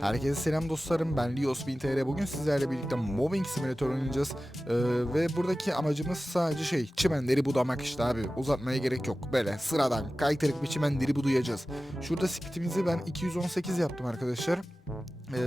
Herkese selam dostlarım. Ben Lios 1000TR bugün sizlerle birlikte Moving Simulator oynayacağız. Ee, ve buradaki amacımız sadece şey çimenleri budamak işte abi. Uzatmaya gerek yok. Böyle sıradan kaytırık bir çimenleri budayacağız. Şurada speedimizi ben 218 yaptım arkadaşlar. Ee,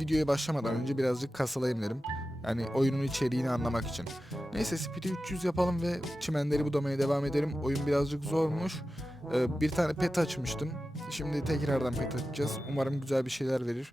videoya başlamadan önce birazcık kasılayım dedim yani oyunun içeriğini anlamak için Neyse speed'i 300 yapalım ve çimenleri budamaya devam edelim oyun birazcık zormuş Ee, bir tane pet açmıştım Şimdi tekrardan pet açacağız. Umarım güzel bir şeyler verir.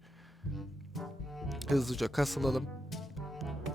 Hızlıca kasılalım.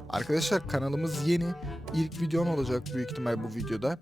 Arkadaşlar kanalımız yeni. İlk videom olacak büyük ihtimal bu videoda.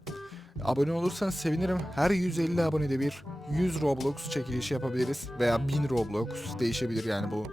Abone olursanız sevinirim. Her 150 abonede bir 100 Roblox çekilişi yapabiliriz. Veya 1000 Roblox değişebilir yani bu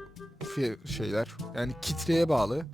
şeyler. Yani kitleye bağlı.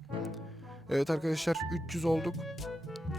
Evet arkadaşlar 300 olduk.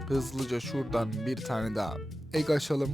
Hızlıca şuradan bir tane daha egg açalım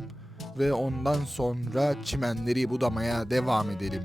ve ondan sonra çimenleri budamaya devam edelim.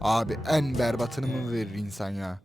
Abi en berbatını mı verir insan ya?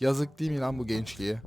Yazık değil mi lan bu gençliğe?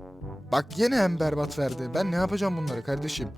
Bak yine en berbat verdi. Ben ne yapacağım bunları kardeşim?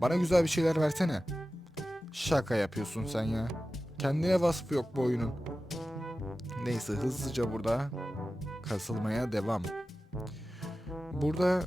Bana güzel bir şeyler versene. Şaka yapıyorsun sen ya. Kendine vasfı yok bu oyunun. Neyse hızlıca burada kasılmaya devam. Burada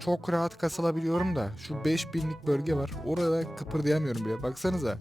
çok rahat kasılabiliyorum da şu 5000'lik bölge var. Orada kıpırdayamıyorum bile. Baksanıza.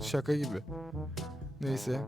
Şaka gibi. Neyse.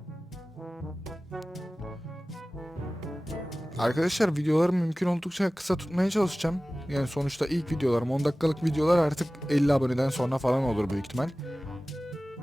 Arkadaşlar videoları mümkün oldukça kısa tutmaya çalışacağım. Yani sonuçta ilk videolarım 10 dakikalık videolar artık 50 aboneden sonra falan olur büyük ihtimal.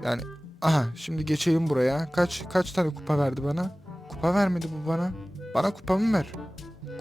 Yani aha şimdi geçeyim buraya. Kaç kaç tane kupa verdi bana? Kupa vermedi bu bana. Bana kupamı ver.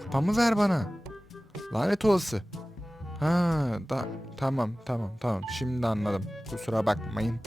Kupamı ver bana. Lanet olası. Ha, da tamam tamam tamam. Şimdi anladım. Kusura bakmayın.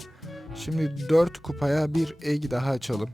Şimdi 4 kupaya bir egg daha açalım.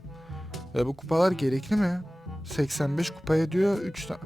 E, bu kupalar gerekli mi? 85 kupaya diyor 3 tane.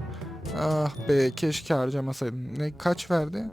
Ah be keşke harcamasaydım. Ne kaç verdi?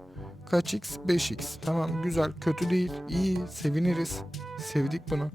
Kaç x? 5x. Tamam güzel kötü değil. İyi seviniriz. Sevdik bunu.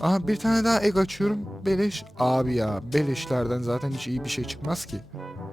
Aha bir tane daha egg açıyorum. Beleş. Abi ya beleşlerden zaten hiç iyi bir şey çıkmaz ki.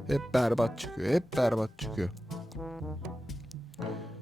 Hep berbat çıkıyor. Hep berbat çıkıyor.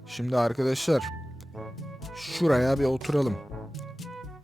Şimdi arkadaşlar şuraya bir oturalım.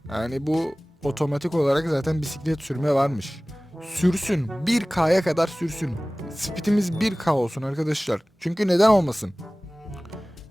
Yani bu otomatik olarak zaten bisiklet sürme varmış. Sürsün. 1K'ya kadar sürsün. Speedimiz 1K olsun arkadaşlar. Çünkü neden olmasın?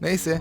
Neyse.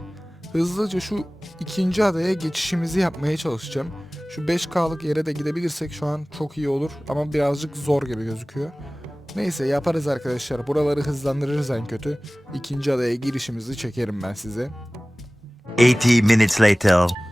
Hızlıca şu ikinci adaya geçişimizi yapmaya çalışacağım. Şu 5K'lık yere de gidebilirsek şu an çok iyi olur. Ama birazcık zor gibi gözüküyor. Neyse yaparız arkadaşlar. Buraları hızlandırırız en kötü. İkinci adaya girişimizi çekerim ben size. 80 minutes later.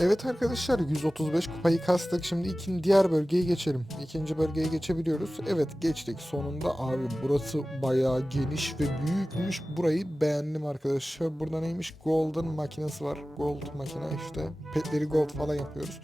Evet arkadaşlar 135 kupayı kastık. Şimdi ikinci diğer bölgeye geçelim. İkinci bölgeye geçebiliyoruz. Evet geçtik sonunda. Abi burası bayağı geniş ve büyükmüş. Burayı beğendim arkadaşlar. Burada neymiş? Golden makinesi var. Gold makine işte. Petleri gold falan yapıyoruz.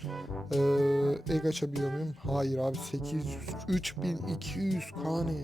Ee, egg açabiliyor muyum? Hayır abi 800 3200 kane.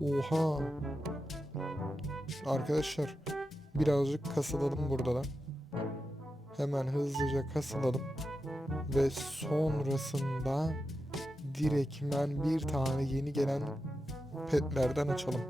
Oha. Arkadaşlar birazcık kasılalım burada da. Hemen hızlıca kasılalım. Ve sonrasında direktmen bir tane yeni gelen petlerden açalım.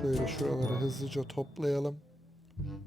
Şöyle şuraları hızlıca toplayalım.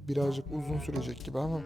Birazcık uzun sürecek gibi ama.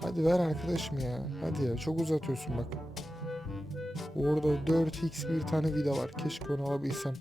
Hadi ver arkadaşım ya. Hadi ya çok uzatıyorsun bak. Orada 4x bir tane vida var. Keşke onu alabilsem.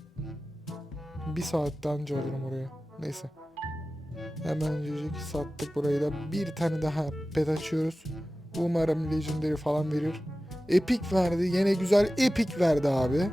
Bir saatte anca alırım oraya. Neyse. Hemencecik sattık burayı da. Bir tane daha pet açıyoruz. Umarım Legendary falan verir. Epic verdi. Yine güzel Epic verdi abi.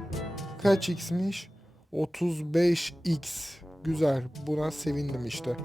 Kaç x'miş? 35x. Güzel. Buna sevindim işte.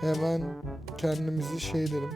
Hemen kendimizi şey dedim.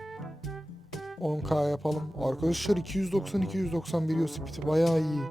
10k yapalım. Arkadaşlar 290 290 veriyor speed'i bayağı iyi.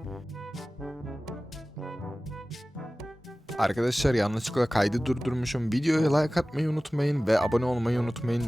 Arkadaşlar yanlışlıkla kaydı durdurmuşum. Videoya like atmayı unutmayın ve abone olmayı unutmayın.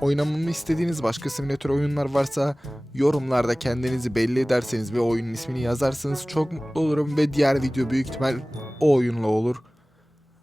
Oynamamı istediğiniz başka simülatör oyunlar varsa yorumlarda kendinizi belli ederseniz ve oyunun ismini yazarsanız çok mutlu olurum ve diğer video büyük ihtimal o oyunla olur.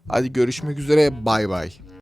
Hadi görüşmek üzere bay bay.